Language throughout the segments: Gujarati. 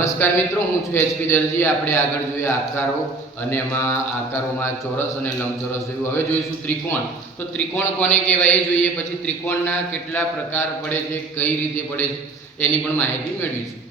નમસ્કાર મિત્રો, હું છું એચપી દરજી. આપણે આગળ જોઈએ આકારો અને એમાં આકારોમાં ચોરસ અને લંબચોરસ જોયું. હવે જોઈશું ત્રિકોણ. તો ત્રિકોણ કોને કહેવાય એ જોઈએ. પછી ત્રિકોણના કેટલા પ્રકાર પડે છે, કઈ રીતે પડે છે, એની પણ માહિતી મેળવીશું.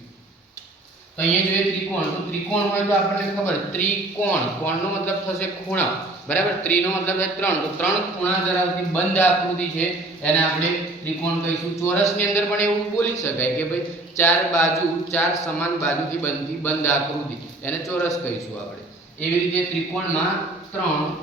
તો અહીંયા જોઈએ ત્રિકોણ. તો ત્રિકોણ હોય તો આપણને ખબર ત્રિકોણ. કોણનો મતલબ થશે ખૂણા. બરાબર? ત્રિનો મતલબ થાય ત્રણ. તો ત્રણ ખૂણા ધરાવતી બંધ આકૃતિ છે. એને આપણે ત્રિકોણ કહીશું. ચોરસની અંદર પણ એવું બોલી શકાય કે ભાઈ ચાર બાજુ, ચાર સમાન બાજુથી બનતી બંધ આકૃતિ. એને ચોરસ કહીશું આપણે. એવી રીતે ત્રિકોણમાં ત્રણ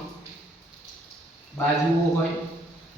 બાજુઓ હોય.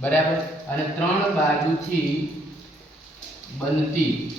બરાબર? અને ત્રણ બાજુથી બનતી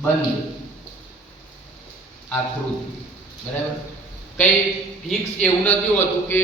બંધ આકૃતિ બરાબર? કઈ ફિક્સ એવું નથી હોતું કે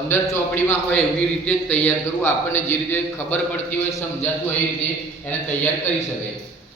અંદર ચોપડીમાં હોય એવી રીતે તૈયાર કરવું. આપણને જે રીતે ખબર પડતી હોય, સમજાતું હોય એ રીતે એને તૈયાર કરી શકાય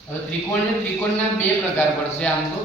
હવે ત્રિકોણને ત્રિકોણના બે પ્રકાર પડશે આમ તો.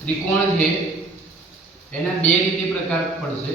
ત્રિકોણ છે, એના બે રીતે પ્રકાર પડશે.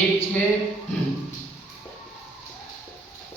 એક છે,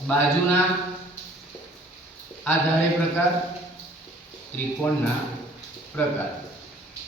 બાજુના આધારે પ્રકાર. ત્રિકોણના પ્રકાર.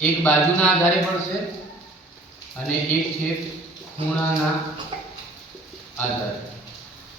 એક બાજુના આધારે પડશે અને એક છે ખૂણાના આધારે.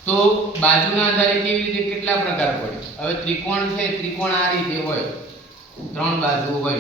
તો બાજુના આધારે કેવી રીતે કેટલા પ્રકાર પડે? હવે ત્રિકોણ છે, ત્રિકોણ આ રીતે હોય. ત્રણ બાજુ હોય.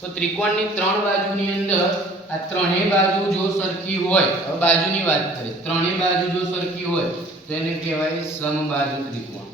તો ત્રિકોણની ત્રણ બાજુની અંદર આ ત્રણેય બાજુ જો સરખી હોય, હવે બાજુની વાત કરીએ. ત્રણેય બાજુ જો સરખી હોય, તો એને કહેવાય સમબાજુ ત્રિકોણ.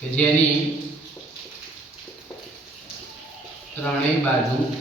કે જેની ત્રણેય બાજુ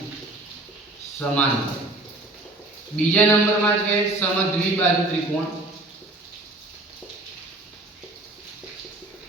સમાન હોય. બીજા નંબરમાં છે સમદ્વિબાજુ ત્રિકોણ.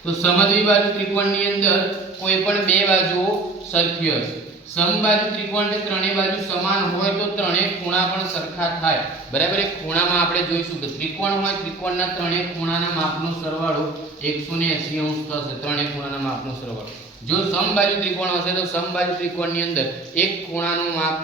તો સમદ્વિબાજુ ત્રિકોણની અંદર કોઈ પણ બે બાજુઓ સરખી હશે. સમબાજુ ત્રિકોણ ને ત્રણેય બાજુ સમાન હોય તો ત્રણેય ખૂણા પણ સરખા થાય. બરાબર? એ ખૂણામાં આપણે જોઈશું કે ત્રિકોણ હોય, ત્રિકોણના ત્રણેય ખૂણાના માપનો સરવાળો 180 અંશ થશે ત્રણે ખૂણાના માપનો સરવાળો જો સમબાજુ ત્રિકોણ હશે, તો સમબાજુ ત્રિકોણની અંદર એક ખૂણાનું માપ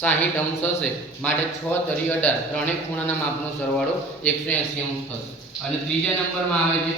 60 અંશ હશે, માટે છ તરી અઢાર ત્રણેક ખૂણાના માપનો સરવાળો 180 અંશ થશે. અને ત્રીજા નંબરમાં આવે છે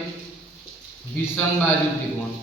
વિષમબાજુ ત્રિકોણ.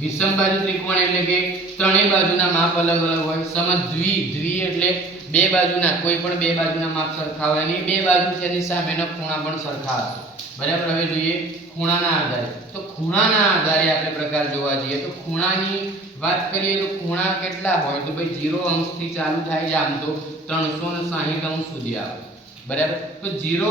વિષમબાજુ ત્રિકોણ એટલે કે ત્રણેય બાજુના માપ અલગ અલગ હોય. સમજ દ્વિ દ્વિ એટલે બે બાજુના, કોઈ પણ બે બાજુના માપ સરખા હોય અને બે બાજુ છે એની સામેના ખૂણા પણ સરખા હશે. બરાબર? હવે જોઈએ ખૂણાના આધારે. તો ખૂણાના આધારે આપણે પ્રકાર જોવા જઈએ તો ખૂણાની વાત કરીએ તો ખૂણા કેટલા હોય? તો ભાઈ જીરો અંશથી ચાલુ થાય છે આમ તો 360 અંશ સુધી આવે. બરાબર? તો જીરો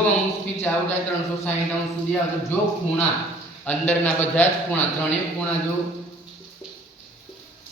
અંશથી ચાલુ થાય 360 અંશ સુધી આવે. તો જો ખૂણા અંદરના બધા જ ખૂણા, ત્રણેય ખૂણા જો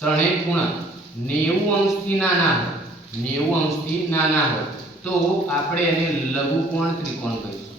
ત્રણેય ખૂણા 90 અંશથી નાના હોય. 90 અંશથી નાના હોય. તો આપણે એને લઘુકોણ ત્રિકોણ કહીશું.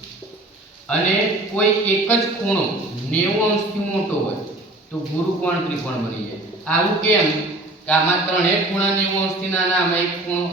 અને કોઈ એક જ ખૂણો 90 અંશથી મોટો હોય, તો ગુરુકોણ ત્રિકોણ બની જાય. આવું કેમ? કે આમાં ત્રણેય ખૂણા 90 અંશથી નાના, આમાં એક ખૂણો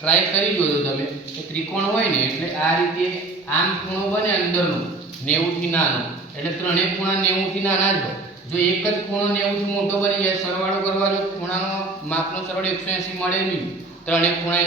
ટ્રાય કરી જોજો તમે. કે ત્રિકોણ હોય ને, એટલે આ રીતે આમ ખૂણો બને અંદરનો 90 થી નાનો. એટલે ત્રણેય ખૂણા 90 થી નાના જ હોય. જો એક જ ખૂણો 90 થી મોટો બની જાય, સરવાળો કરવા જો ખૂણાનો માપનો સરવાળો 180 મળે નહીં ત્રણેય ખૂણા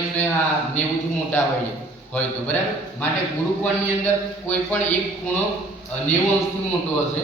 190 થી મોટા હોય હોય તો બરાબર? માટે ગુરુકોણની અંદર કોઈ પણ એક ખૂણો નેવું 90 અંશથી મોટો હશે.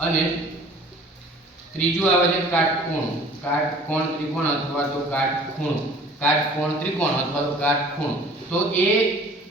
અને ત્રીજું આવે છે કાટકોણ. કાટકોણ ત્રિકોણ અથવા તો કાટખૂણ. કાટકોણ ત્રિકોણ અથવા તો કાટખૂણ. તો એ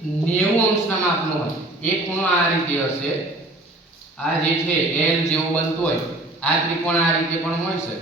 90 અંશના માપનો હોય. એ ખૂણો આ રીતે હશે. આ જે છે એલ જેવો બનતો હોય. આ ત્રિકોણ આ રીતે પણ હોય છે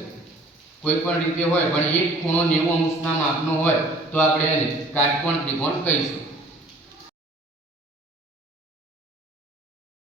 કોઈ પણ રીતે હોય, પણ એક ખૂણો 90 અંશના માપનો હોય, તો આપણે એને કાટકોણ ત્રિકોણ કહીશું.